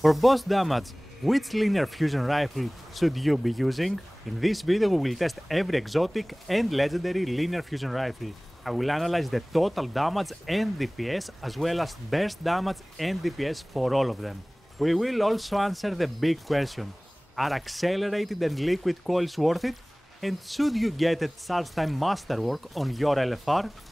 For boss damage, which linear fusion rifle should you be using? In this video we will test every exotic and legendary linear fusion rifle. I will analyze the total damage and DPS as well as burst damage and DPS for all of them. We will also answer the big question. Are accelerated and liquid coils worth it? And should you get a charge time masterwork on your LFR?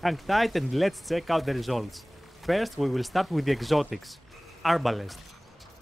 Hang tight and let's check out the results. First we will start with the exotics. Arbalest.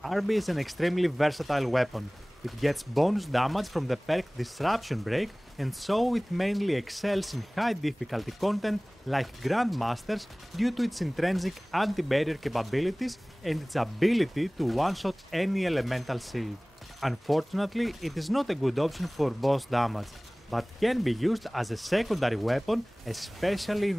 Arby is an extremely versatile weapon. It gets bonus damage from the perk Disruption Break and so it mainly excels in high difficulty content like Grandmasters due to its intrinsic anti-barrier capabilities and its ability to one-shot any elemental shield. Unfortunately, it is not a good option for boss damage, but can be used as a secondary weapon, especially in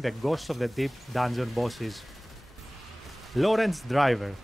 the Ghosts of the Deep dungeon bosses. Lorentz Driver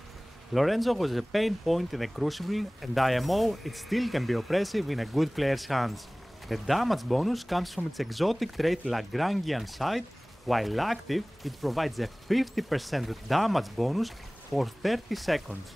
Lorenzo was a pain point in the Crucible, and IMO it still can be oppressive in a good player's hands. The damage bonus comes from its exotic trait Lagrangian Sight, while active it provides a 50% damage bonus for 30 seconds.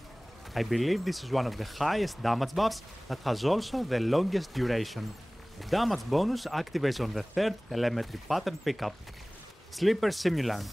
I believe this is one of the highest damage buffs that has also the longest duration. The damage bonus activates on the third telemetry pattern pickup. Sleeper Simulant.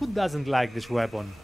Who doesn't like this weapon?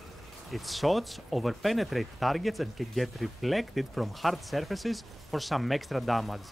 Its shots overpenetrate targets and can get reflected from hard surfaces for some extra damage.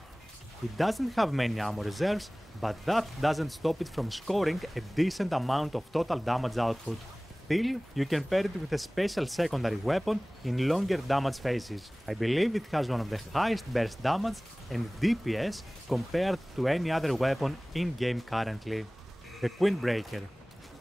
It doesn't have many ammo reserves, but that doesn't stop it from scoring a decent amount of total damage output. Still, you can pair it with a special secondary weapon in longer damage phases. I believe it has one of the highest burst damage and DPS compared to any other weapon in game currently. The Queenbreaker.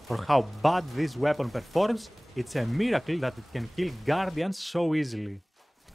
For how bad this weapon performs, it's a miracle that it can kill Guardians so easily.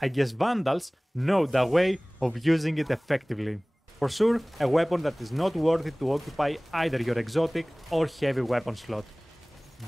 I guess Vandals know the way of using it effectively. For sure, a weapon that is not worthy to occupy either your exotic or heavy weapon slot.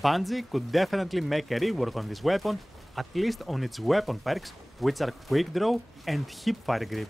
Bungie could definitely make a rework on this weapon, at least on its weapon perks, which are Quick Draw and Hipfire Grip.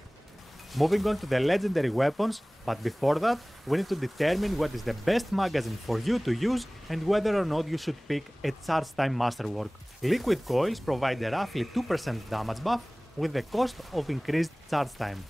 Moving on to the legendary weapons, but before that, we need to determine what is the best magazine for you to use and whether or not you should pick a charge time masterwork. Liquid coils provide a roughly 2% damage buff with the cost of increased charge time,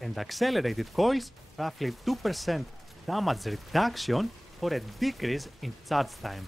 and accelerated coils roughly 2% damage reduction for a decrease in charge time.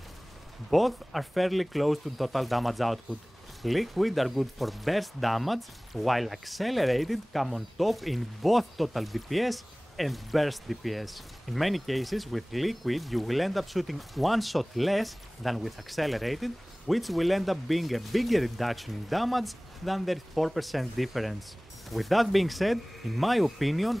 Both are fairly close to total damage output, Liquid are good for burst damage, while Accelerated come on top in both total DPS and burst DPS. In many cases, with Liquid you will end up shooting one shot less than with Accelerated, which will end up being a bigger reduction in damage than the 4% difference. With that being said, in my opinion,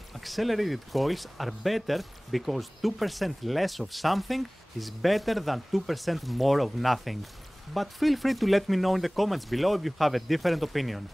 accelerated coils are better because 2% less of something is better than 2% more of nothing but feel free to let me know in the comments below if you have a different opinion.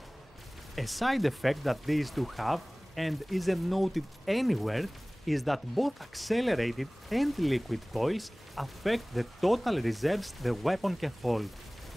A side effect that these two have, and isn't noted anywhere, is that both accelerated and liquid coils affect the total reserves the weapon can hold.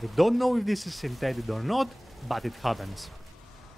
I don't know if this is intended or not, but it happens.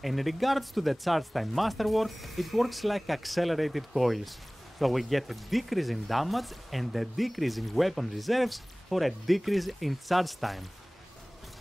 In regards to the charge time masterwork, it works like accelerated coils, so we get a decrease in damage and a decrease in weapon reserves for a decrease in charge time.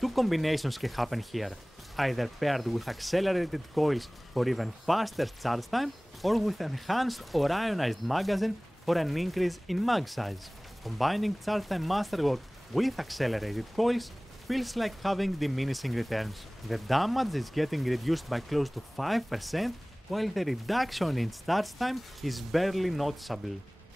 Two combinations can happen here, either paired with accelerated coils for even faster charge time or with enhanced or ionized magazine for an increase in mag size. Combining charge time masterwork with accelerated coils feels like having diminishing returns. The damage is getting reduced by close to 5% while the reduction in charge time is barely noticeable.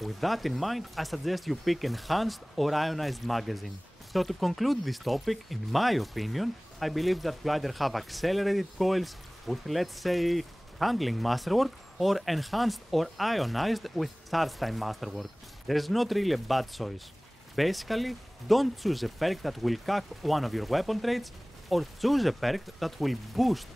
With that in mind, I suggest you pick enhanced or ionized magazine. So to conclude this topic, in my opinion, I believe that you either have accelerated coils with let's say handling masterwork or enhanced or ionized with charge time masterwork. There is not really a bad choice. Basically, don't choose a perk that will cack one of your weapon traits or choose a perk that will boost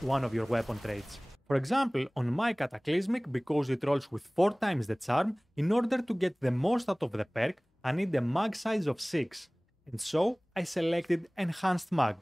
one of your weapon traits. For example, on my Cataclysmic, because it rolls with 4 times the charm, in order to get the most out of the perk, I need a mag size of 6. And so, I selected Enhanced Mag.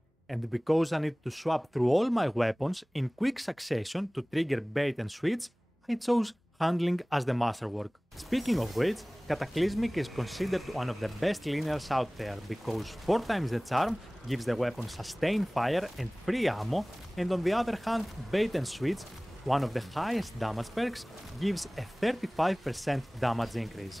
And because I need to swap through all my weapons in quick succession to trigger bait and switch, I chose handling as the masterwork. Speaking of which, Cataclysmic is considered one of the best linears out there because 4 times the charm gives the weapon sustained fire and free ammo, and on the other hand, Bait and Switch, one of the highest damage perks, gives a 35% damage increase.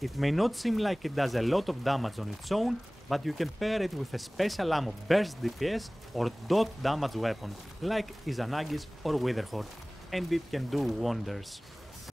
It may not seem like it does a lot of damage on its own, but you can pair it with a special ammo burst DPS or dot damage weapon, like Izanagi's or Witherhoard, and it can do wonders.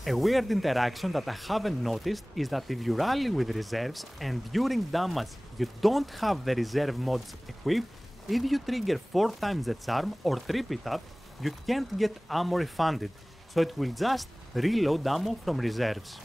A weird interaction that I haven't noticed is that if you rally with reserves and during damage you don't have the reserve mods equipped, if you trigger 4 times the charm or triple tap, you can't get ammo refunded, so it will just reload ammo from reserves.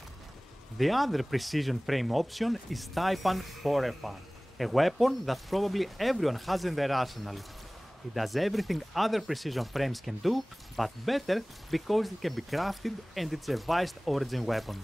The other precision frame option is Taipan 4FR, a weapon that probably everyone has in their arsenal, it does everything other precision frames can do, but better because it can be crafted and it's a Veist origin weapon.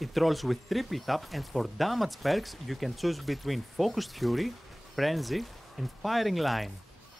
It rolls with triple tap and for damage perks you can choose between Focused Fury, Frenzy and Firing Line.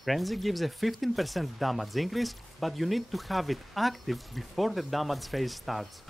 Frenzy gives a 15% damage increase, but you need to have it active before the damage phase starts.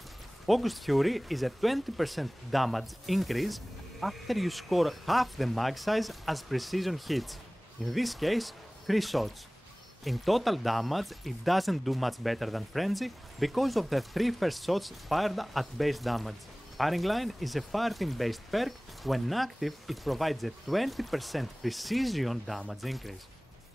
Focused Fury is a 20% damage increase after you score half the mag size as precision hits. In this case, 3 shots. In total damage, it doesn't do much better than Frenzy because of the 3 first shots fired at base damage. Firing Line is a fireteam based perk, when active it provides a 20% precision damage increase.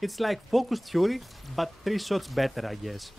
It's like Focused Fury, but 3 shots better I guess.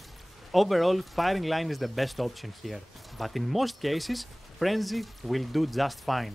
Overall, Firing Line is the best option here, but in most cases, Frenzy will do just fine.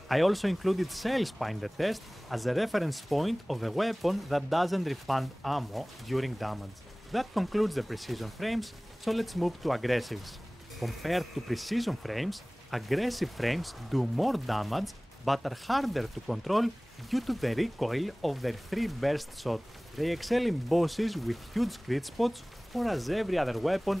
I also included Sailspine in the test as a reference point of a weapon that doesn't refund ammo during damage. That concludes the precision frames, so let's move to aggressives. Compared to precision frames, aggressive frames do more damage but are harder to control due to the recoil of their 3 burst shot. They excel in bosses with huge crit spots or as every other weapon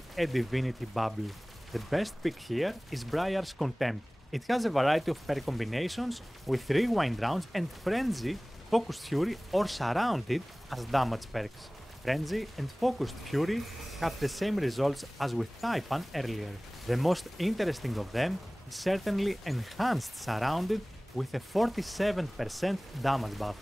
a divinity bubble. The best pick here is Briar's Contempt, it has a variety of perk combinations with Rewind rounds and Frenzy, Focused Fury or Surrounded as damage perks. Frenzy and Focused Fury have the same results as with Taipan earlier. The most interesting of them is certainly Enhanced Surrounded with a 47% damage buff.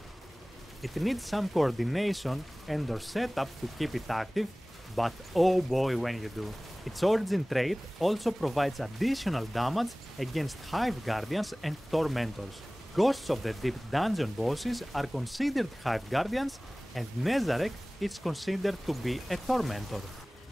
It needs some coordination and or setup to keep it active, but oh boy when you do. Its origin trait also provides additional damage against Hive Guardians and Tormentors. Ghosts of the Deep dungeon bosses are considered Hive Guardians and Nezarec is considered to be a Tormentor.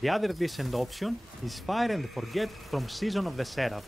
The other decent option is Fire and Forget from Season of the Seraph.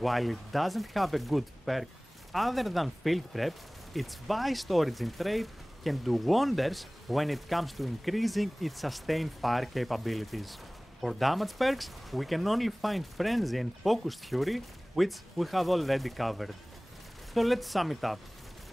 While it doesn't have a good perk other than Field Prep, its Veist origin trait can do wonders when it comes to increasing its sustained fire capabilities. For damage perks, we can only find Frenzy and Focused Fury, which we have already covered. So let's sum it up.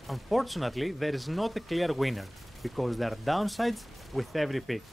Unfortunately, there is not a clear winner, because there are downsides with every pick.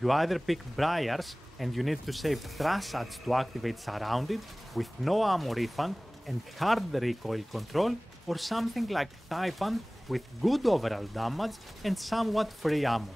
You either pick Briars and you need to save Trashats to activate Surrounded with no ammo refund and hard recoil control, or something like Taipan with good overall damage and somewhat free ammo.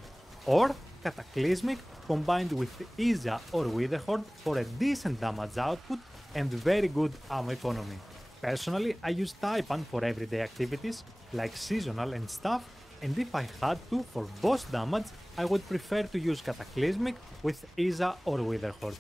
Or Cataclysmic combined with Iza or Witherhoard for a decent damage output and very good ammo economy. Personally, I use Taipan for everyday activities like seasonal and stuff, and if I had to for boss damage, I would prefer to use Cataclysmic with Iza or Witherhoard.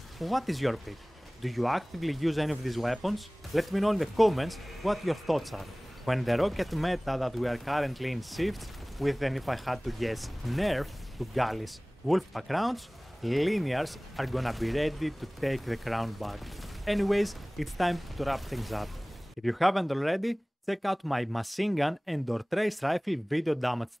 What is your pick? Do you actively use any of these weapons? Let me know in the comments what your thoughts are. When the rocket meta that we are currently in shifts with an if I had to guess nerf to Gjally's Wolfpack rounds, linears are gonna be ready to take the crown back. Anyways, it's time to wrap things up. If you haven't already, check out my machine gun and or trace rifle video damage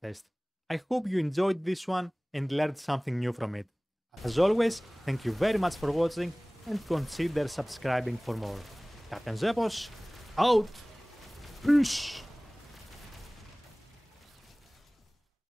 test. I hope you enjoyed this one and learned something new from it. As always, thank you very much for watching and consider subscribing for more. Captain Zepos, out! Peace!